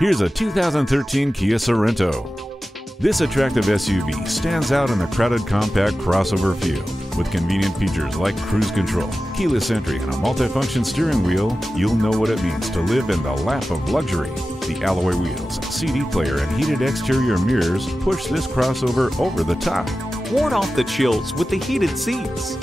Here's a 2013 Kia Sorento. This attractive SUV stands out in the crowded compact crossover field. With convenient features like cruise control, keyless entry, and a multifunction steering wheel, you'll know what it means to live in the lap of luxury. The alloy wheels, CD player, and heated exterior mirrors push this crossover over the top. Ward off the chills with the heated seats.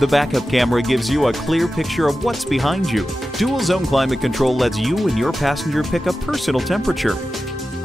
The backup camera gives you a clear picture of what's behind you. Dual zone climate control lets you and your passenger pick a personal temperature.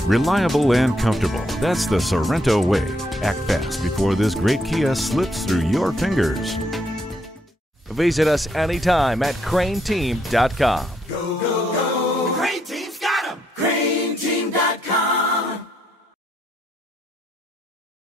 Reliable and comfortable. That's the Sorento way. Act fast before this great Kia slips through your fingers. Visit us anytime at crainteam.com. Go, go, go.